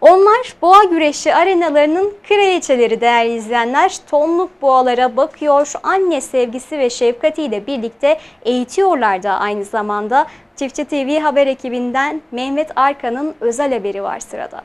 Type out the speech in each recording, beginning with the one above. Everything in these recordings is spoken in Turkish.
Onlar boğa güreşi arenalarının kraliçeleri değerli izleyenler. Tonluk boğalara bakıyor, anne sevgisi ve şefkatiyle birlikte eğitiyorlar da aynı zamanda. Çiftçi TV haber ekibinden Mehmet Arkan'ın özel haberi var sırada.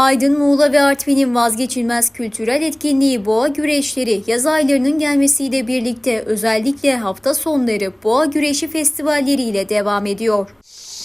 Aydın, Muğla ve Artvin'in vazgeçilmez kültürel etkinliği boğa güreşleri yaz aylarının gelmesiyle birlikte özellikle hafta sonları boğa güreşi festivalleriyle devam ediyor.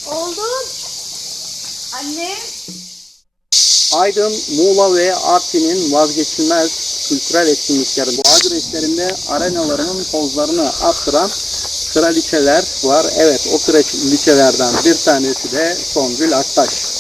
Oğlum. Anne. Aydın, Muğla ve Artvin'in vazgeçilmez kültürel etkinlikleri. Boğa güreşlerinde arenalarının pozlarını attıran kraliçeler var. Evet o kraliçelerden bir tanesi de Songül Aktaş.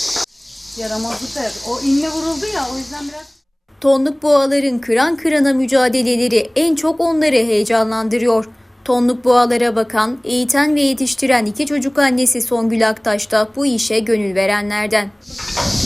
Yaramazlık da. O inne vuruldu ya o yüzden biraz. Tonluk boğaların kıran kırana mücadeleleri en çok onları heyecanlandırıyor. Tonluk boğalara bakan, eğiten ve yetiştiren iki çocuk annesi Songül Aktaş da bu işe gönül verenlerden.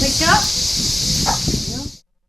Peki.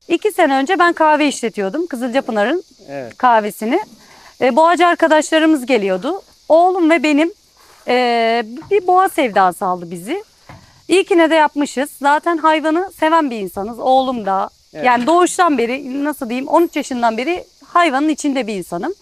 İki sene önce ben kahve işletiyordum. Kızılcapınar'ın Evet. kahvesini. E, boğacı arkadaşlarımız geliyordu. Oğlum ve benim e, bir boğa sevdası aldı bizi. İyi ki ne de yapmışız. Zaten hayvanı seven bir insanız. Oğlum da. Evet. Yani doğuştan beri nasıl diyeyim 13 yaşından beri hayvanın içinde bir insanım.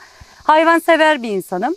Hayvan sever bir insanım.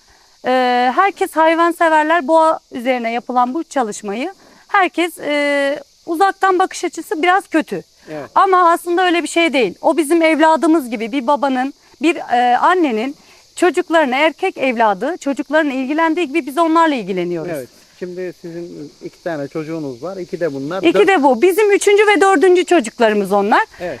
E, herkes hayvan severler boğa üzerine yapılan bu çalışmayı. Herkes e, uzaktan bakış açısı biraz kötü. Evet. Ama aslında öyle bir şey değil. O bizim evladımız gibi bir babanın, bir e, annenin çocuklarına, erkek evladı çocuklarına ilgilendiği gibi biz onlarla ilgileniyoruz. Evet. Şimdi sizin iki tane çocuğunuz var. İki de bunlar. İki de bu. Bizim üçüncü ve dördüncü çocuklarımız onlar. Evet.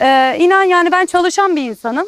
Ee, inan yani ben çalışan bir insanım.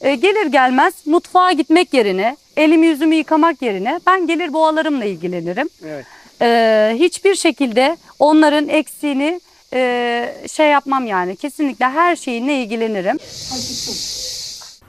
Ee, gelir gelmez mutfağa gitmek yerine, elimi yüzümü yıkamak yerine ben gelir boğalarımla ilgilenirim. Evet. Ee, hiçbir şekilde onların eksiğini e, şey yapmam yani. Kesinlikle her şeyinle ilgilenirim.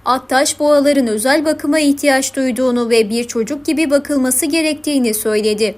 Aktaş boğaların özel bakıma ihtiyaç duyduğunu ve bir çocuk gibi bakılması gerektiğini söyledi.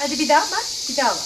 Hadi bir daha bak, bir daha bak.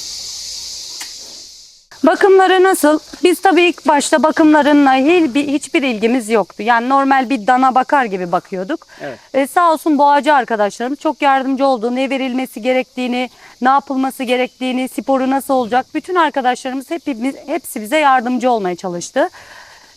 Bakımları nasıl? Biz tabii ilk başta bakımlarınla hiçbir, hiçbir ilgimiz yoktu. Yani normal bir dana bakar gibi bakıyorduk. Evet. Ee, sağ olsun boğacı arkadaşlarımız çok yardımcı oldu. Ne verilmesi gerektiğini, ne yapılması gerektiğini, sporu nasıl olacak. Bütün arkadaşlarımız hepimiz, hepsi bize yardımcı olmaya çalıştı.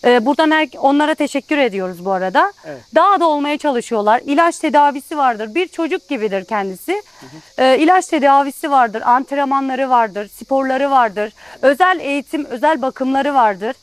Ee, buradan her, onlara teşekkür ediyoruz bu arada. Evet. Daha da olmaya çalışıyorlar. İlaç tedavisi vardır. Bir çocuk gibidir kendisi. Ee, ilaç tedavisi vardır, antrenmanları vardır, sporları vardır. Özel eğitim, özel bakımları vardır.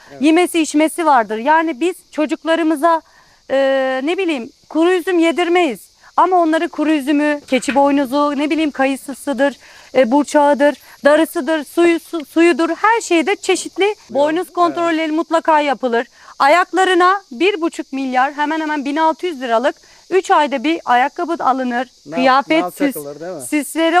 Yemesi içmesi vardır. Yani biz çocuklarımıza e, ne bileyim kuru üzüm yedirmeyiz. Ama onları kuru üzümü, keçi boynuzu, ne bileyim kayısısıdır, e, burçağıdır, darısıdır, suyu, su- suyudur. Her şeyde çeşitli boynuz kontrolleri mutlaka yapılır. Ayaklarına bir buçuk milyar hemen hemen 1600 liralık 3 ayda bir ayakkabı alınır. Nal- kıyafet nal süs, takılır, değil mi? süsleri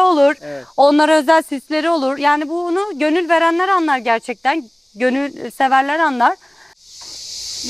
olur. Evet. Onlara özel süsleri olur. Yani bunu gönül verenler anlar gerçekten. Gönül severler anlar.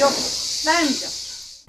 Yok vermeyeceğim.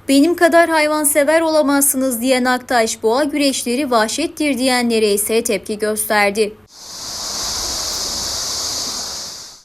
Benim kadar hayvansever olamazsınız diyen Aktaş boğa güreşleri vahşettir diyenlere ise tepki gösterdi.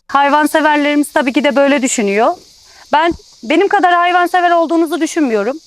Hayvanseverlerimiz tabii ki de böyle düşünüyor. Ben benim kadar hayvansever olduğunuzu düşünmüyorum.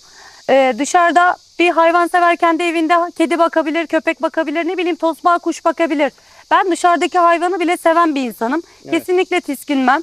Ee, dışarıda bir hayvansever kendi evinde kedi bakabilir, köpek bakabilir, ne bileyim tosbağa kuş bakabilir. Ben dışarıdaki hayvanı bile seven bir insanım. Evet. Kesinlikle tiskinmem.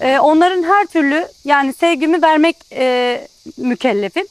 Ee, onların her türlü yani sevgimi vermek e, mükellefim.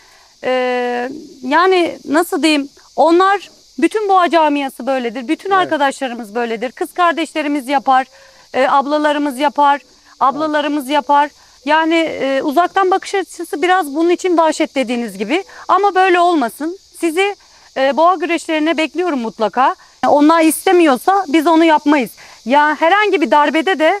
Ee, yani nasıl diyeyim onlar bütün boğa camiası böyledir. Bütün Evet. arkadaşlarımız böyledir. Kız kardeşlerimiz yapar, e, ablalarımız yapar, ablalarımız yapar. Yani e, uzaktan bakış açısı biraz bunun için vahşet dediğiniz gibi. Ama böyle olmasın. Sizi e, boğa güreşlerine bekliyorum mutlaka. Onlar istemiyorsa biz onu yapmayız. Ya herhangi bir darbede de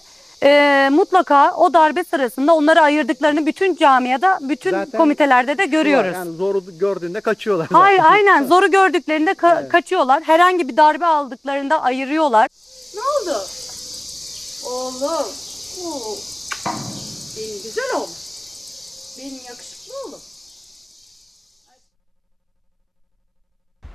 e, mutlaka o darbe sırasında onları ayırdıklarını bütün camiada, bütün Zaten komitelerde de görüyoruz. Yani zoru gördüğünde kaçıyorlar. Hayır zaten. aynen zoru gördüklerinde ka- Evet. kaçıyorlar. Herhangi bir darbe aldıklarında ayırıyorlar. Ne oldu? Oğlum. Oo. Benim güzel oğlum. Benim yakışıklı oğlum.